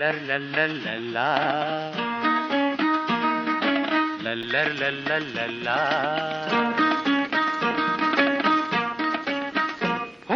हूँ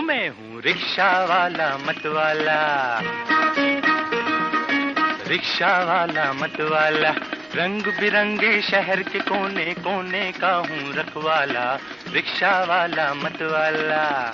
मैं हूँ रिक्शा वाला मत वाला रिक्शा वाला मत वाला रंग बिरंगे शहर के कोने कोने का हूँ रखवाला. रिक्शा वाला मत वाला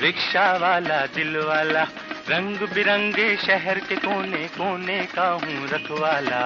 रिक्शा वाला दिल वाला रंग बिरंगे शहर के कोने कोने का हूँ रखवाला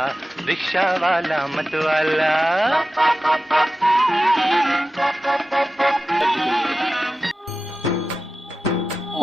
रिक्शा वाला मत वाला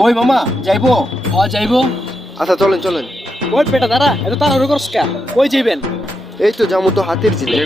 ওই মামা যাইবো ও যাইবো আচ্ছা চলেন চলেন ওই বেটা দাঁড়া এত তাড়াহুড়ো করছ কে কই যাইবেন এই তো যাবো তো হাতির জিলে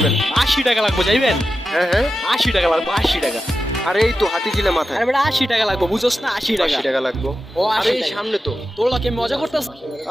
আশি টাকা লাগবো যাইবেন হ্যাঁ হ্যাঁ আশি টাকা লাগবো আশি টাকা আরে এই তো হাতি জিলে মাথায়। আরে বেটা আশি টাকা লাগবো বুঝোস না? আশি টাকা। আশি টাকা লাগবো। ও, আরে এই সামনে তো। তোর লোকে মজা করতেছ?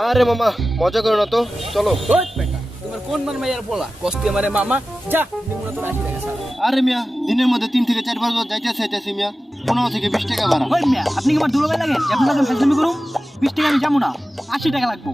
আরে মামা মজা করো না তো চলো। ওই বেটা তোমার কোন মান মাইয়ার বলা কস্তি মানে মামা। যা নিমুনা তোর আশি টাকা ছাড়। আরে মিয়া দিনের মধ্যে তিন থেকে চার বার যাইতে চাইতেছি মিয়া। পনেরো থেকে বিশ টাকা ভাড়া। ওই মিয়া আপনি কি আমার দুলাভাই লাগেন যে আপনার লাগেন ফাজলামি করুন বিশ টাকা আমি যাব না। আশি টাকা লাগবো।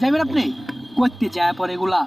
যাইবেন আপনি? করতে যায় পরে এগুলা।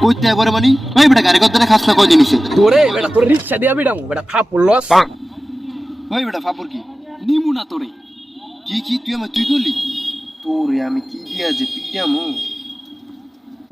কইতে এবারে মানি। ওই বেটা গাড়ি কত খাস না কয় জিনিসে তোরে বেটা তোর রিক্সা দিয়া বিডাম বেটা ফাপ লস। ওই বেটা ফাপুর কি? নিমু না তোরে। কি কি তুই আমার তুই করলি? তোরে আমি কি দিয়া যে পিটামু?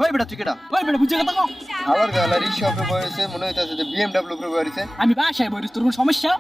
ওই বেটা তুই ওই বেটা বুঝে কথা কও। আমার গালা রিক্সা উপরে বয়েছে মনে হইতাছে যে বিএমডব্লিউ উপরে বয়েছে আমি বাসায় বইরিস তোর কোনো সমস্যা?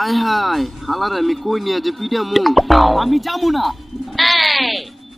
আয় হায় হালার আমি কই নিয়ে যে পিটামু? আমি যাব না।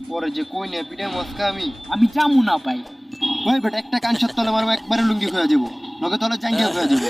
পরে যে কই নিয়ে পিটামু আজকে আমি। আমি যাব না পাই ওই বেটা একটা কান সত্য তলে মারবো একবারে লুঙ্গি হয়ে যাব লগে তলে জাঙ্গিয়া হয়ে যাব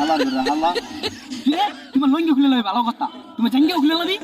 হালার বেটা হালা। তোমার লঙ্গি খুলে লবি ভালো কথা। তুমি জাঙ্গিয়া খুলে লবি।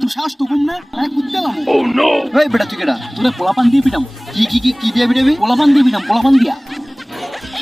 তোর সাহস তো কম না আরে কুত্তে লামু। ওই বেটা তুই কেটা তোরে পোলাপান দিয়ে পিটাম। কি কি কি কি দিয়ে পিটাবি? পোলাপান দিয়ে পিটাম পোলাপান দিয়া।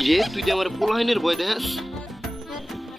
রে তুই যে আমার পোলাহিনের বই দেখাস?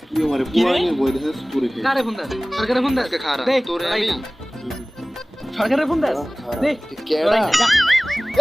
তুই আমার পোলাহিনের বই দেখাস তোরে কারে ফোন দাস? সরকারে ফোন দাস? আজকে খারা তোরে আমি সরকারে ফোন দাস? দে কেডা?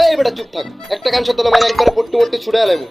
এই বেটা চুপ থাক। একটা কান সত্য মারে একবারে পট্টু পট্টু ছুড়ে আলাইমু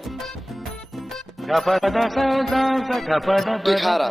তুই খারা।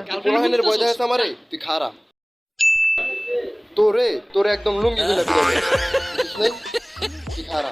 বই দেখাস আমারে? তুই খারা। তোরে তোরে একদম লুঙ্গি তুই খারা।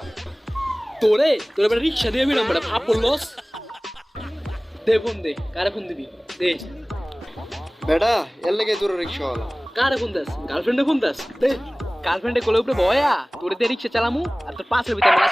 তোরে? তোরে বেটা রিক্সা দিয়ে বিডাম বেটা ফাপ লস। দে ফোন দে কারে ফোন দিবি? দে। বেটা এর লেগে তোর রিক্সাওয়ালা। কারে ফোন দাস? গার্লফ্রেন্ডে ফোন দাস? দে। গার্লফ্রেন্ডে কোলে উপরে বয়া তোরে দিয়ে রিক্সা চালামু আর তোর পাশের ভিতরে মেলা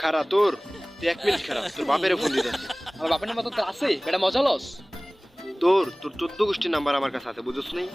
খারা তোর তুই এক মিনিট খারাপ তোর বাপের ফোন দিতে আমার বাপের নাম্বার তো আছে বেটা মজা লস। তোর তোর চোদ্দ গোষ্ঠীর নাম্বার আমার কাছে আছে বুঝছ নাই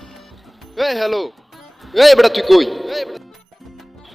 এই হ্যালো এই বেটা তুই কই?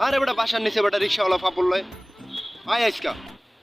আরে বেটা বাসার নিচে বেটা রিক্সাওয়ালা ফাপল লয়। আয় আজকা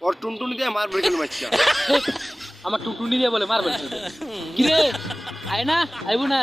ওর টুনটুনি দিয়ে মার ব্রেকেল মারছিয়া আমার টুনটুনি দিয়ে বলে মারবেন কি রে আয় না আইবো না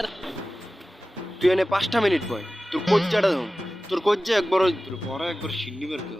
তুই এনে পাঁচটা মিনিট বয়। তোর কজ্জাটা দাও তোর কজ্জা একবার ওই- তোর বড় একবার সিন্নি বের কর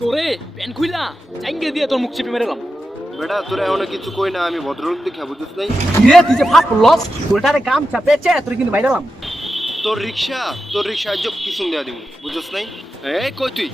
তোরে প্যান খুইলা চাঙ্গে দিয়ে তোর মুখ চেপে মেরেলাম বেটা তোর এখন কিছু কই না আমি ভদ্রলোক দেখা বুঝছ নাই? রে তুই যে ফাপ লস তোরটারে কাম চাপেছে তোর কিন্তু বাইরালাম তোর রিক্সা তোর রিক্সা আজ পিছন দেওয়া দিব বুঝছ নাই? এই কই তুই?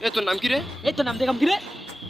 এ তোর নাম কি রে? এই তো নাম দেখাম কি রে?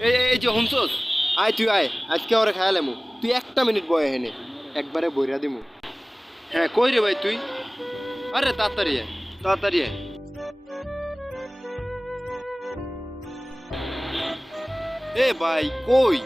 এই এই- যে হুমসোস আয় তুই আয় আজকে ওরে খায়ালামু তুই একটা মিনিট বয় হেনে একবারে বইরা দিমু। হ্যাঁ কই রে ভাই তুই? আরে তাড়াতাড়ি তাড়াতাড়ি এ ভাই কই?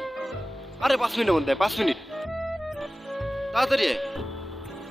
আরে পাঁচ মিনিট মধ্যে পাঁচ মিনিট। তাড়াতাড়ি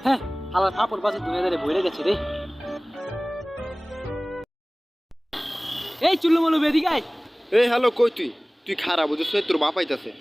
হ্যাঁ হালার ফাপড় বাজে দুনিয়া ধরে বইরে গেছে রে। এই চুল্লু মলু বেদিকায়। এই হ্যালো কই তুই? তুই খারাপ বুঝছিস না? তোর বাপ আইতাছে।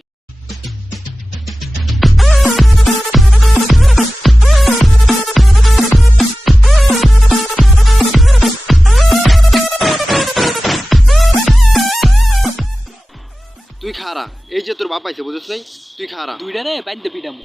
যে তোর বাপ আইছে বুঝছিস নাই? তুই খারা দুইটা রে বাইন্দে পিটামু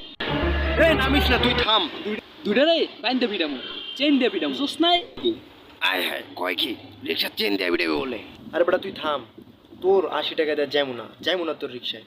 এই নামিস না তুই থাম। দুইটা রে বাইন্দে পিটামু চেন দিয়ে পিটামু সুস নাই? আয় হায় কয় কি? রিক্সা চেন দেবে দেবে বলে। আরে বেটা তুই থাম। তোর আশি টাকা দেয় যাইমু না। যাইমু না তোর রিক্সায়।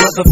It's the